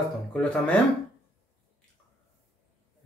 اخباركم كله تمام؟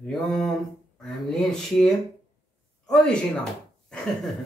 اليوم عاملين شيء original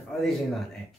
original إيه.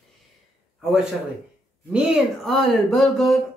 أول شغلة. مين قال البرجر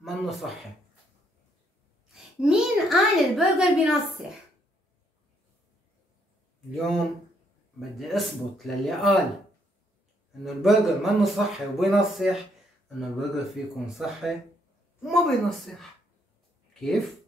منه صحي؟ مين قال البرجر بينصح؟ اليوم بدي أثبت للي قال إنه البرجر منه صحي وبينصح إنه البرجر فيه يكون صحي وما بينصح كيف؟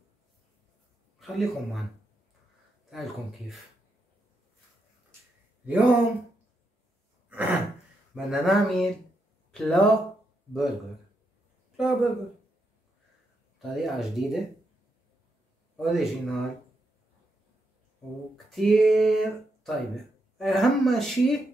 خليكم معنا. تعالكم كيف؟ اليوم بدنا نعمل بلا برجر. بلا برجر. طريقة جديدة. original وكتير طيبة. أهم شي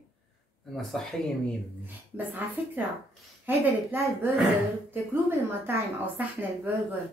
إنها صحية مية بالمية. بس على فكرة هيدا البلا البرجر بتاكلوه بالمطاعم أو صحن البرجر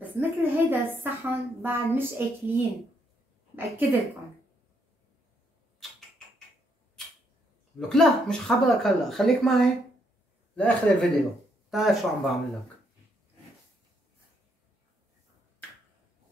بس مثل هيدا الصحن بعد مش أكلين. بأكد لكم. لك لا مش خبرك هلا. خليك معي لآخر الفيديو. تعرف شو عم بعمل لك.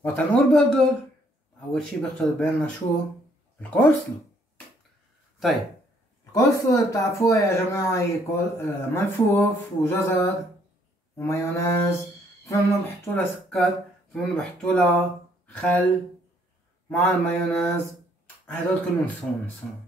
وتنقول برجر. أول شي بيخطر ببالنا شو؟ الكولسلو. طيب الكولسلو بتعرفوها يا جماعة هي آه، ملفوف وجزر ومايونيز. منهم بحطوا لها سكر منهم بحطوا لها خل مع المايونيز هدول كلهم سوا سوا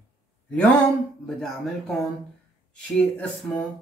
اليوم بدي اعملكم شيء اسمه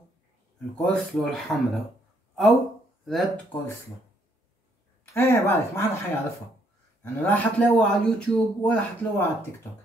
الكولسلو الحمراء أو red coleslaw. إيه بعرف ما حدا حيعرفها يعني لا حتلاقوها على اليوتيوب ولا حتلاقوها على التيك توك.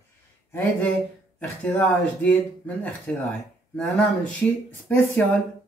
هيدي اختراع جديد من اختراعي. بدنا نعمل شيء سبيسيال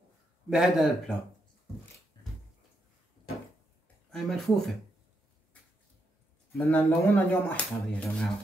بهذا البلا هاي ملفوفة. بدنا نلونها اليوم احمر يا جماعة.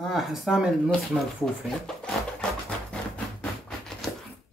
آه حستعمل نص ملفوفة.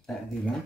تقريبا.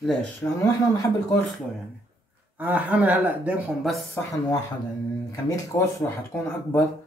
ليش؟ لأنه نحن بنحب الكورسلو يعني. أنا حعمل هلأ قدامكم بس صحن واحد. يعني كمية الكورسلو حتكون أكبر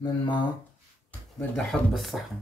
من ما بدي أحط بالصحن.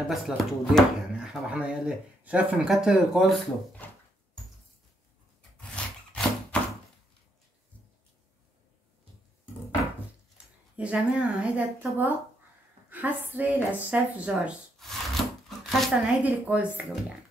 هاي بس للتوضيح يعني. إحنا إحنا يقلي شايف مكتر الكورسلو يا جماعة هيدا الطبق حصري للشيف جورج. خاصة هيدي الكولسلو يعني.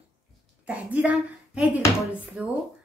تحديدا هيدي الكولسلو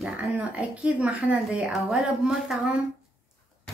لأنه أكيد ما حدا ضايقها ولا بمطعم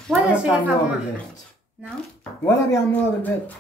ولا شايفها بمحل بالبيت. نعم؟ ولا بيعملوها بالبيت.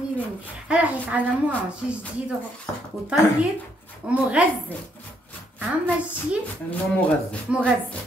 مية بالمية هلا حيتعلموها شي جديد وطيب ومغذي. أهم شي إنه مغذي. مغذي.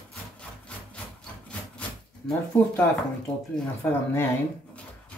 ملفوف بتعرفوا انتو مثلا ناعم.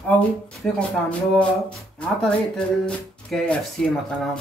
أو فيكم تعملوها على طريقة ال KFC مثلا.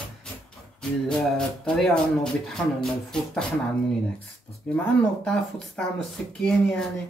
الطريقة إنه بيطحنوا الملفوف طحن على المولينكس بس بما إنه بتعرفوا تستعملوا السكين يعني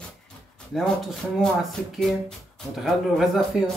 لما بتصموه على السكين وتغلوا الغذاء فيه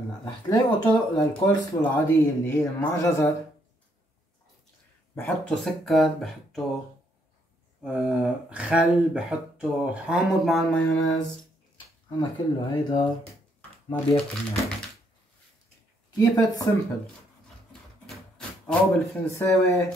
هلا رح تلاقوا طرق للكورسلو العادية اللي هي مع جزر بحطوا سكر بحطوا آه خل بحطوا حامض مع المايونيز. أنا كله هيدا ما بياكل معي keep it simple. أو بالفرنساوي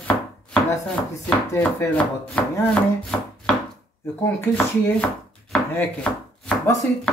لا simplicité fait la beauté يعني يكون كل شي هيك. بسيط.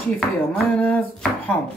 أهم شي فيها مايونيز وحامض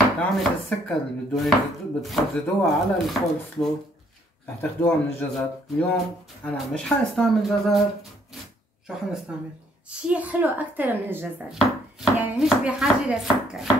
طعمة السكر اللي بدهم يزيدو- بدكم تزيدوها على الكولسلو رح تاخدوها من الجزر. اليوم أنا مش حاستعمل جزر. شو حنستعمل؟ شي حلو أكتر من الجزر. يعني مش بحاجة لسكر.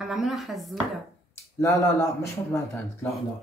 عم بعمله حزورة. لا لا لا مش مثل ما أنت قلت. لا لا.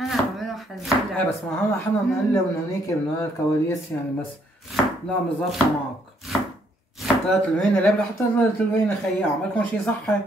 أنا عم بعمله إيه حزورة بس ما هلا حنا بنقلب من هونيك من ورا الكواليس يعني بس لا مزبطة معك حطيت الوينة ليه بدي أحط الوينة خيي اعملكم شي صحي.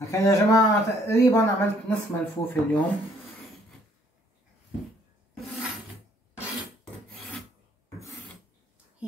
لكن يا جماعة تقريبا عملت نص ملفوفة اليوم.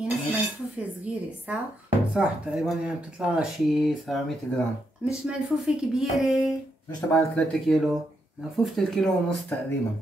هي نص ملفوفة صغيرة صح؟ صح تقريبا يعني بتطلع لها شي 700 جرام مش ملفوفة كبيرة مش تبع 3 كيلو ملفوفة الكيلو ونص تقريبا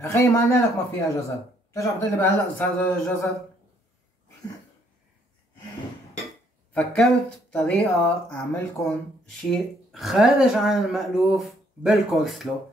أخي ما قلنا لك ما فيها جزر ترجع بتقلي هلا صار جزر فكرت بطريقة أعملكم شيء خارج عن المألوف بالكولسلو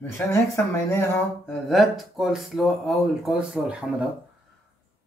مشان هيك سميناها red coleslaw أو الكولسلو الحمراء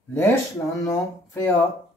ليش؟ لأنه فيها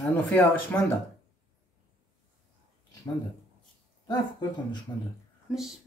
لأنه فيها شمندة شمندة بتعرفوا كلكم شمندة مش.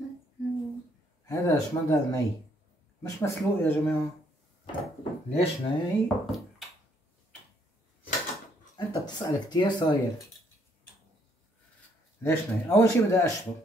هذا شمندة ني مش مسلوق يا جماعة ليش ني؟ أنت بتسأل كتير صاير ليش ني؟ أول شي بدي أشرب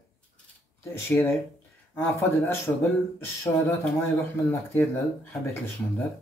تقشيرة بفضل أشرب بالشورة ما يروح منا كتير لحبة الشمندر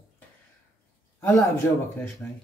هلأ بجاوبك ليش ني؟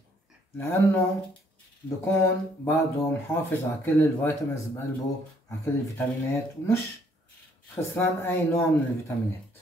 لأنه بكون بعده محافظ على كل ال vitamins بقلبه على كل الفيتامينات ومش خسران أي نوع من الفيتامينات.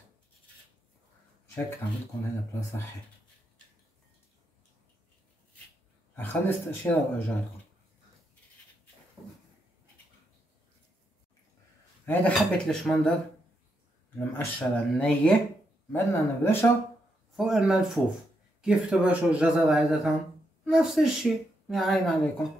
مشان هيك عملكم هنا plat صحي هخلص تقشيرة وأرجع لكم. هيدي حبة الشمندر المقشرة النية. بدنا نبرشها فوق الملفوف. كيف تبرشوا الجزر عادة؟ نفس الشي. يا عين عليكم.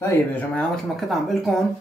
طيب يا جماعة مثل ما كنت عم بقلكم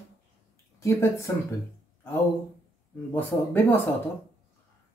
keep it simple. أو ببساطة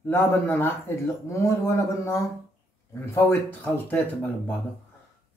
لا بدنا نعقد الأمور ولا بدنا نفوت خلطات بقلب بعضها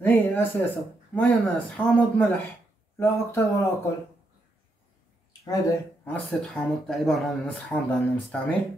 هي أساسا. مايونيز حامض ملح لا أكتر ولا أقل. هيدي عصة حامض تقريبا هون نص حامضة أنا مستعمل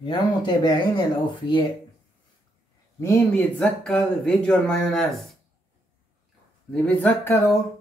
يا متابعيني الأوفياء مين بيتذكر فيديو المايونيز؟ اللي بيتذكره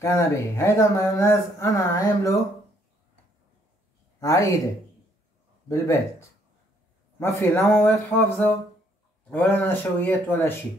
كان به. هيدا المايونيز أنا عامله عايدة بالبيت. ما في لا مواد حافظة ولا نشويات ولا شي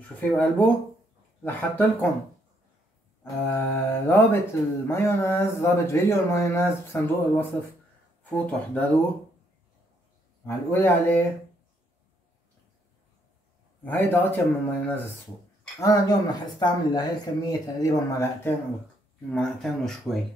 شو في بقلبه رح لكم آه رابط المايونيز رابط فيديو المايونيز بصندوق الوصف فوتوا احضروه. علقولي عليه؟ وهيدا أطيب من مايونيز السوق أنا اليوم رح أستعمل لهي الكمية تقريبا معلقتين أو معلقتين وشوي.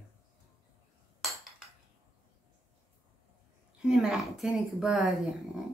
هني ملعقتين كبار يعني.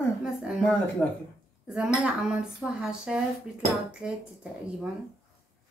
بس ما انه قلت لك. إذا ملعقة ممسوحة شاف بيطلعوا ثلاثة تقريبا.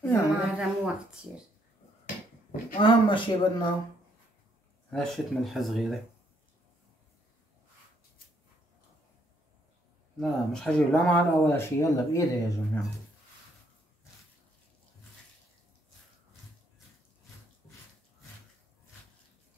إذا يعني. ما رموها كتير. أهم شي بدنا رشة ملح صغيرة لا مش حجيب لا معلقة ولا شي يلا بإيدي يا جماعة.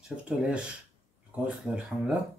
شفتوا ليش الكوسلو الحمراء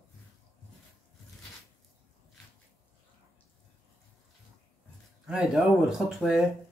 هيدا أول خطوة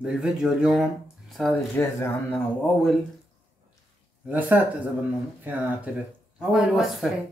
بالفيديو اليوم صارت جاهزة عنا أو أول رسات إذا بدنا فينا نعتبر. أول وصفة.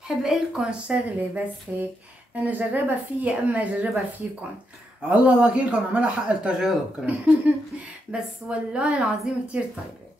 بحب لكم شغلة بس هيك. انه جربها فيي أما جربها فيكم. الله وكيلكم عملها حق التجارب كمان بس والله العظيم كتير طيبة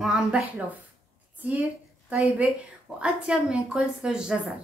وعم بحلف كتير طيبة وأطيب من كولسلو الجزر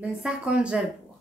بنصحكم تجربوها.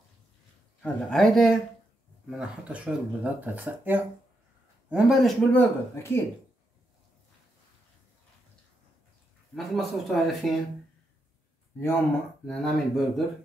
هلا هيدي بدنا نحطها شوي بالبيضات تتسقع. ونبلش بالبرجر أكيد. مثل ما صرتوا عارفين اليوم بدنا نعمل برجر.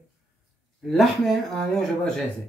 اللحمة أنا اليوم جايبها جاهزة.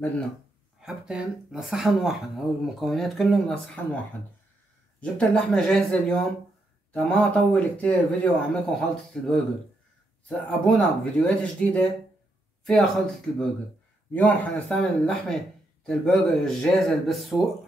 بدنا حبتين لصحن واحد. أو المكونات كلهم لصحن واحد. جبت اللحمة جاهزة اليوم. تما أطول كتير الفيديو وأعملكم خلطة البرجر. ترقبونا بفيديوهات جديدة فيها خلطة البرجر. اليوم حنستعمل اللحمة البرجر الجاهزة بالسوق.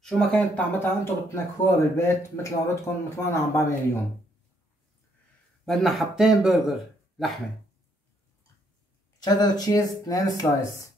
شو ما كانت طعمتها انتو بتنكهوها بالبيت مثل ما بدكم مثل ما أنا عم بعمل اليوم. بدنا حبتين برجر لحمة. cheddar cheese 2 slice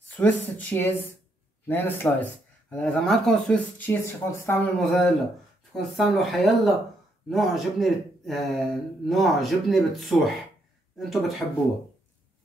Swiss cheese 2 slice هلا اذا ما عندكم سويس تشيز فيكم تستعملوا الموزاريلا فيكم تستعملوا حيلا نوع جبنه آه نوع جبنه بتسوح أنتم بتحبوها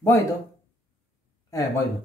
بيضة إيه بيضة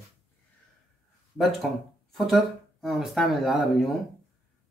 بدكم فطر أنا مستعمل العلب اليوم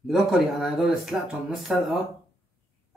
بروكولي أنا هدول سلقتهم نص سلقة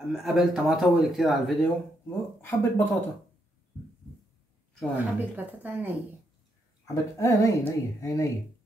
قبل ما اطول كتير على الفيديو وحبة بطاطا حبة بطاطا نية حبة إيه نية نية هي نية.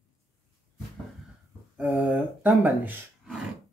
أه تنبلش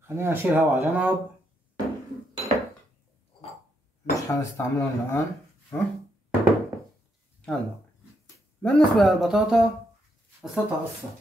خلينا نشيل هوا على جنب. مش حنستعملهم الآن. ها؟ هلا بالنسبة للبطاطا قصتها قصة.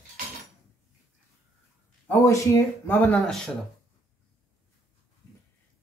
أول شي ما بدنا نقشرها.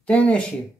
تاني شي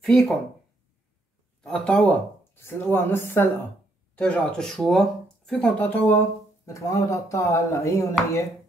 فيكم تقطعوها. تسلقوها نص سلقة. ترجعوا تشوها. فيكم تقطعوها مثل ما أنا بتقطعها هلأ. هي ونية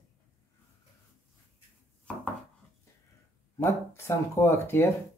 ما تسمكوها كتير.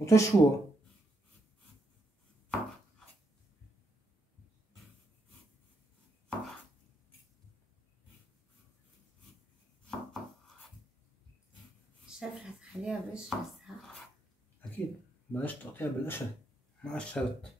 وتشوها شايف رح صح؟ أكيد. بلاش تقطيع بالقشرة ما قشرت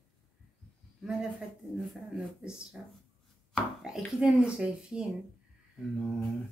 ما لفت النظر إنه بقشرة أكيد إني شايفين. إنه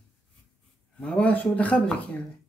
ما بعرف شو بدي أخبرك يعني.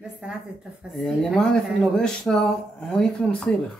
بس تعطي التفاصيل يعني ما عرف إنه بقشرة هونيك المصيبة.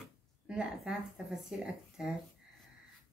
لا تعطي تفاصيل أكتر.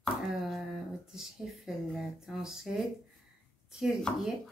آه والتشحيف في ال tranche ات كتير رقيق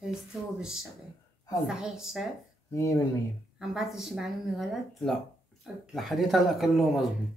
تيستووا بالشغل صحيح شيف؟ مية بالمية. عم بعطي شي معلومة غلط؟ لا. أوكي. لحديت هلا كله مزبوط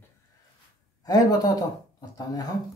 هاي البطاطا قطعناها.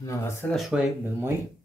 نغسلها شوي بالمي.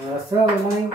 نغسلها بالمي.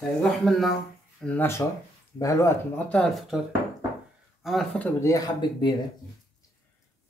تيروح منا النشا. بهالوقت بنقطع الفطر. أنا الفطر بدي اياه حبة كبيرة.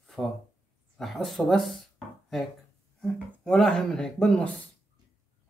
ف رح قصه بس هيك. ولا أهم من هيك بالنص.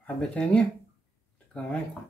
حبة تانية تكرم عينكم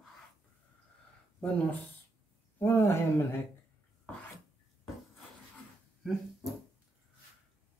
بالنص. ولا أهم من هيك.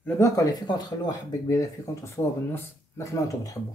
البروكولي فيكم تخلوها حبة كبيرة فيكم تقصوها بالنص مثل ما أنتم بتحبوا.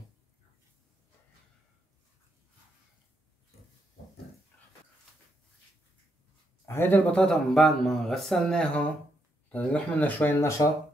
هيدي البطاطا من بعد ما غسلناها منها شوي النشا.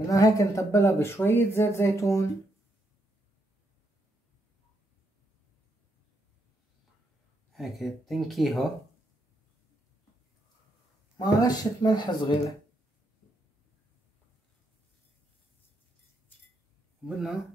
بدنا هيك نتبلها بشوية زيت زيتون. هيك تنكيها. مع رشة ملح صغيرة. وبدنا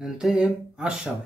ننتقب عالشوي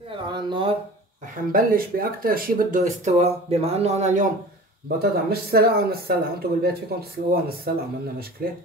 على النار. رح نبلش بأكتر شي بده يستوى بما إنه أنا اليوم بطاطا مش سلقة نص سلقة انتو بالبيت فيكم تسلقوها نص سلقة منا مشكلة.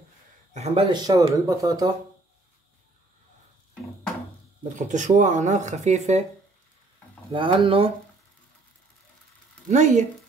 رح نبلش شوي بالبطاطا. بدكم تشوها على نار خفيفة لأنه نية.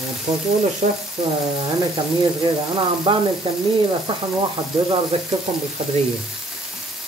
بدكم تقولوا الشيف آه، عمل كمية صغيرة أنا عم بعمل كمية لصحن واحد برجع بذكركم بالخبرية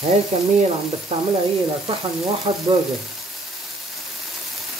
هاي الكمية اللي عم بستعملها هي لصحن واحد برجر.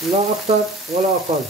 لا أكتر ولا أقل.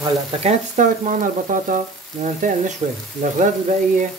هلا كانت استوت معنا البطاطا ننتقل نشوي الاغراض الباقية.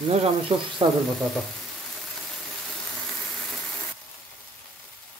بنرجع بنشوف شو صار بالبطاطا.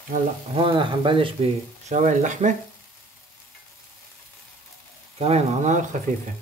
هلا هون رح نبلش بشوي اللحمة. كمان على نار خفيفة.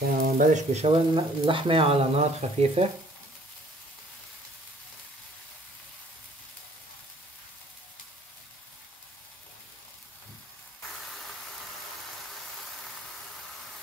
كمان نبلش بشوي اللحمة على نار خفيفة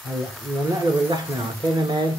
هلا بدنا نقلب اللحمة على كراميل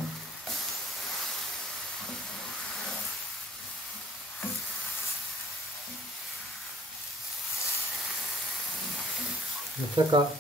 نتركها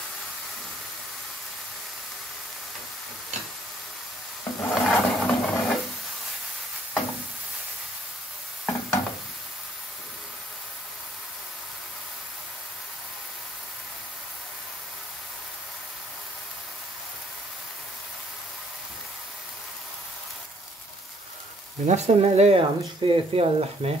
بنفس المقلاية عم نشفي فيها اللحمة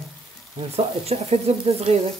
ونسقط شقفة زبدة صغيرة.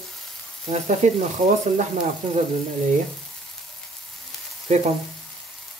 نستفيد من خواص اللحمة اللي عم تنزل بالمقلاية. فيكم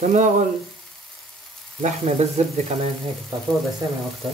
تمرغوا اللحمة بالزبدة كمان هيك بتعطوها دسامة أكتر.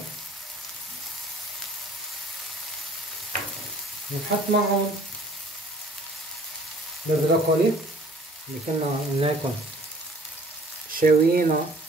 نحط معهم البروكولي اللي كنا قلنا لكم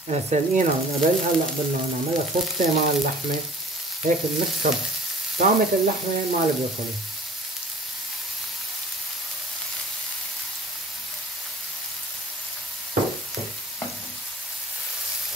آه، سالقينها من قبل هلأ بدنا نعملها صوصة مع اللحمة هيك بنكسب طعمة اللحمة مع البروكولي.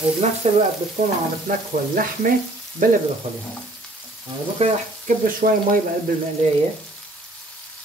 وبنفس الوقت بتكونوا عم تنكهوا اللحمة بالبروكولي. يعني بكره رح تكب شوي مي بقلب المقلاية.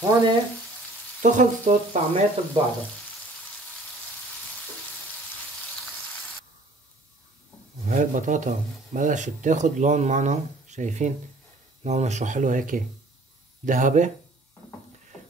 هون تخلطوا الطعمات ببعضها وهي البطاطا بلشت تاخد لون معنا شايفين؟ لونها شو حلو هيك. ذهبي.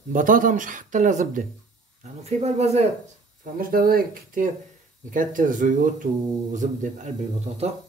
البطاطا مش حتى لها زبدة. لأنه يعني في بقلبها زيت فمش ضروري كتير. نكتر زيوت وزبدة بقلب البطاطا.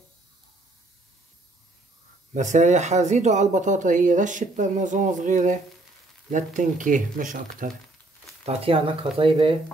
بس اللي حزيدة على البطاطا. هي رشة بارميزان صغيرة. للتنكيه مش أكتر. تعطيها نكهة طيبة.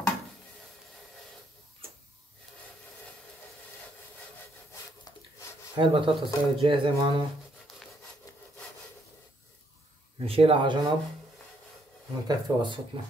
هاي البطاطا صارت جاهزة معنا بنشيلها على جنب ونكفي وصفتنا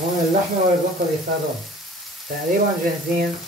هون اللحمة والبقرة صاروا تقريبا جاهزين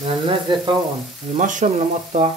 بدنا ننزل فوقهم المشروم المقطع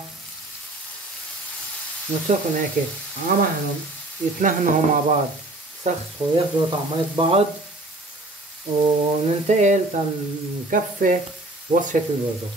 نتركهم هيك عمهن يتنهنوا مع بعض يسخسوا وياخدوا طعمات بعض وننتقل تنكفي وصفة البرجر.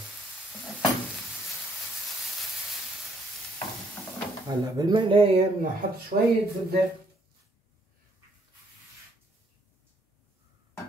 هلأ بالمقلاية بدنا نحط شوية زبدة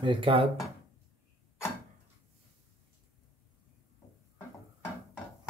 بالكعب.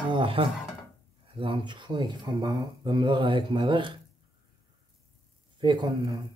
آه إذا عم تشوفوني كيف عم بمرغها هيك مرغ فيكن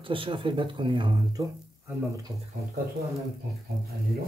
حتى اللي بدكم اياها انتو ما بدكم فيكم تكتروا ما بدكم فيكم تقللوا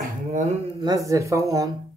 وننزل فوقهم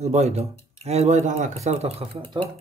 البيضة هاي البيضة أنا كسرتها وخفقتها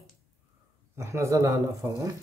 رح نزلها هلا فوقهم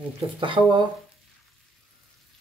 وبتفتحوها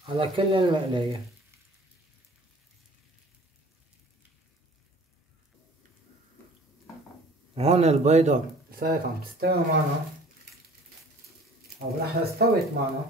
على كل المقلاية هون البيضة. صارت عم تستوي معنا. أو بالأحرى استوت معنا.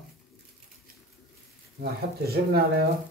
بدنا نحط الجبنة عليها.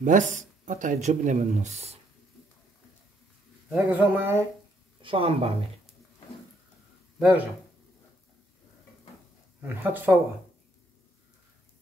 بس قطعة جبنة من النص. ركزوا معي شو عم بعمل؟ برجع نحط فوقها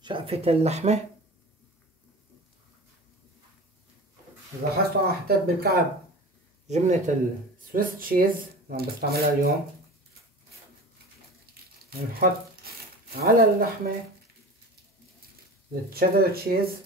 شقفة اللحمة. إذا لاحظتوا أنا حطيت بالكعب جبنة السويس تشيز اللي عم بستعملها اليوم. نحط على اللحمة ال cheddar cheese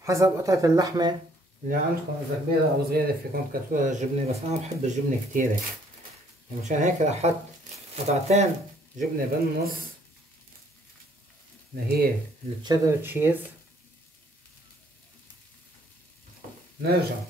حسب قطعة اللحمة اللي عندكم إذا كبيرة أو صغيرة فيكم تكتروها الجبنة بس أنا بحب الجبنة كتيرة. مشان هيك رح أحط قطعتين جبنة بالنص اللي هي ال cheddar cheese نرجع.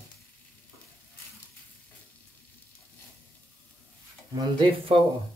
ونضيف فوقها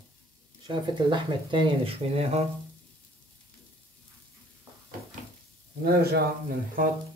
شافة اللحمة التانية اللي شويناها. نرجع بنحط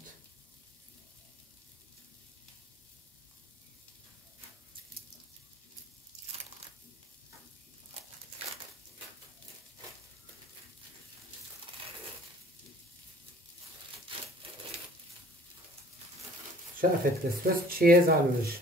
شقفة السويس تشيز على الوجه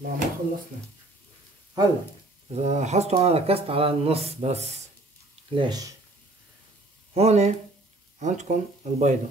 ما ما خلصنا هلا اذا لاحظتوا أنا ركزت على النص بس. ليش هون عندكم البيضة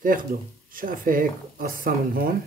تاخدوا شقفة هيك قصة من هون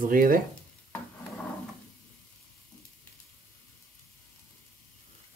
صغيرة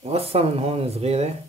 وقصة من هون صغيرة.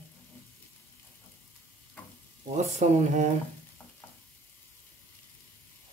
وقصة من هون.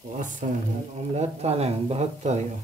وقصة من هون. الأومليت عليهم بهالطريقة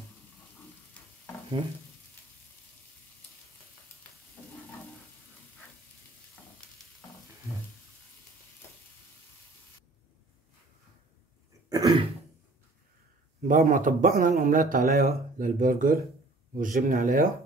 بعد ما طبقنا الأومليت عليها للبرجر والجبنة عليها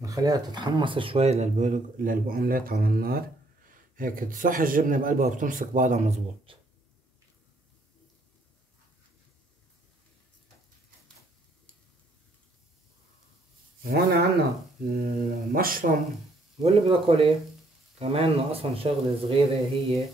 نخليها تتحمص شوي للبرجر للأومليت على النار. هيك تصح الجبنة بقلبها وبتمسك بعضها مزبوط. هون عنا المشروم والبروكولي. كمان ناقصهم شغلة صغيرة هي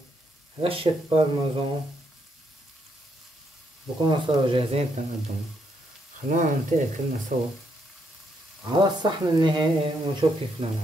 رشة بارميزان. بكونوا صاروا جاهزين تنقدم. خلونا ننتقل كلنا سوا. على الصحن النهائي ونشوف كيف نعمل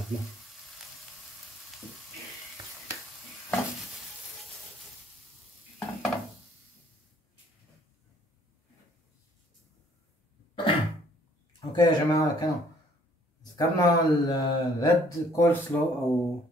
okay يا جماعة كانوا ذكرنا ال red coleslaw أو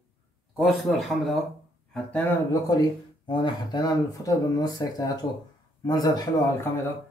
كولسلو الحمراء حطينا البروكولي هون حطينا الفطر بالنص هيك تعطوا منظر حلو على الكاميرا.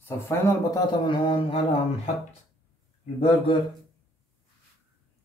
صفينا البطاطا من هون وهلا عم نحط البرجر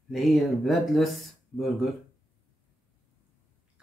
اللي هي ال breadless burger.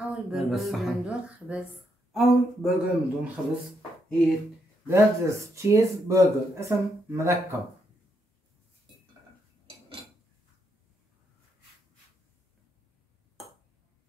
أو البرجر من دون خبز. أو برجر من دون خبز هي breadless cheese burger اسم مركب.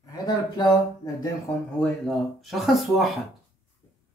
هذا ال plat اللي قدامكم هو لشخص واحد.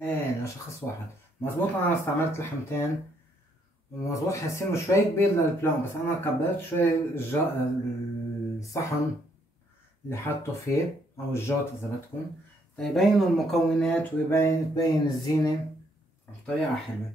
إيه لشخص واحد. مزبوط أنا استعملت لحمتين. مزبوط حاسين شوي كبير ال plat بس أنا كبرت شوي الصحن اللي حاطه فيه أو الجاط إذا بدكم. تيبينوا المكونات ويبين تبين الزينة بطريقة حلوة.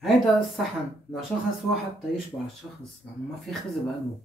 هيدا الصحن لشخص واحد تيشبع الشخص لأنه ما في خبز بقلبه.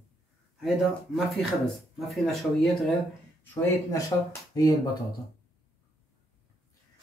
هيدا ما في خبز ما في نشويات غير شوية نشا هي البطاطا.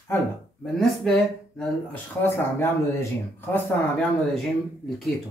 هلا بالنسبة للأشخاص اللي عم بيعملوا ريجيم خاصة اللي عم بيعملوا ريجيم الكيتو.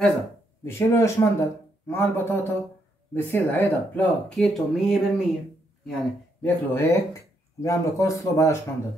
إذا بيشيلوا الشمندر مع البطاطا بصير هيدا plat keto مية بالمية يعني بياكلوا هيك وبيعملوا كولسلو بلا شمندر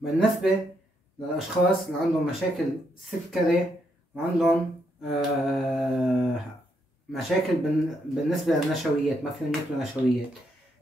بالنسبة للأشخاص اللي عندهم مشاكل سكري وعندهم آه مشاكل بالنسبة للنشويات ما فيهم ياكلوا نشويات.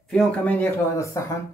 فيهم كمان ياكلوا هذا الصحن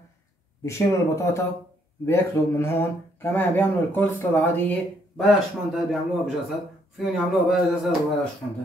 بيشيلوا البطاطا بيأكلوا من هون. كمان بيعملوا الكولسلو العادية بلا شمندر بيعملوها بجزر. فيهم يعملوها بلا جزر وبلا شمندر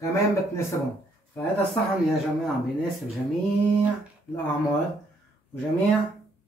كمان بتناسبهم. فهذا الصحن يا جماعة بيناسب جميع الأعمار وجميع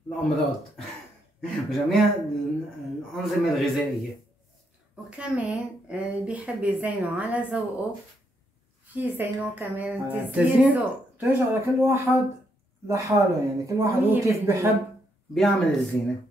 الأمراض. وجميع الأنظمة الغذائية. وكمان اللي بيحب يزينه على ذوقه. في زينو كمان آه، تزيين ذوق ترجع لكل واحد لحاله يعني كل واحد هو كيف بحب بيعمل الزينة.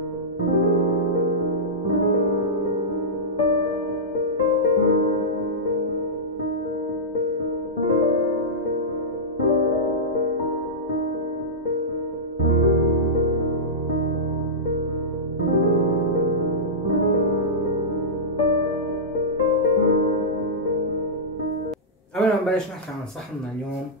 نبلش نحكي عن صحننا اليوم.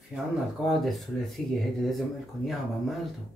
في عنا القاعدة الثلاثية هيدي لازم قلكم إياها قلتها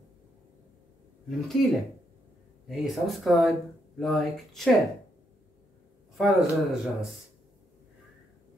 المثيلة اللي هي subscribe like share وفعلوا زر الجرس.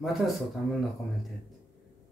ما تنسوا تعملنا comment ات.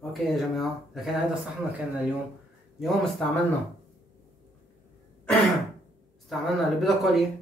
okay يا جماعة لكن هذا صحننا كان اليوم. اليوم استعملنا. استعملنا البروكولي.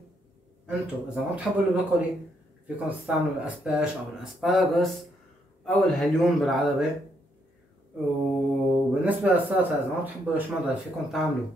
أنتو إذا ما بتحبوا البروكولي فيكم تستعملوا ال asperge أو ال asparagus أو الهليون بالعربي. وبالنسبة للسلطة إذا ما بتحبوا الشمندر فيكم تعملوا.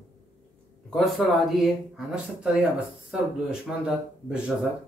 الكولسلو العادية على نفس الطريقة بس تستبدلوا الشمندر بالجزر.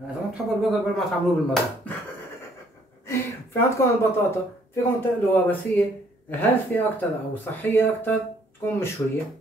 إذا ما بتحبوا البرجر بلا ما تعملوه بالمرة في عندكم البطاطا. فيكم تقلوها بس هي healthy أكتر أو صحية أكتر تكون مشوية.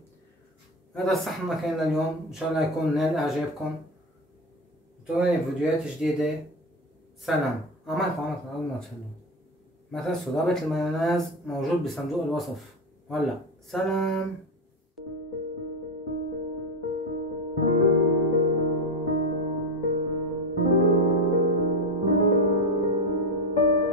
هذا صحنا كان اليوم إن شاء الله يكون نال إعجابكم. انتظروني فيديوهات جديدة. سلام. عملكم عملكم قبل ما ما تنسوا رابط المايونيز موجود بصندوق الوصف. هلا سلام.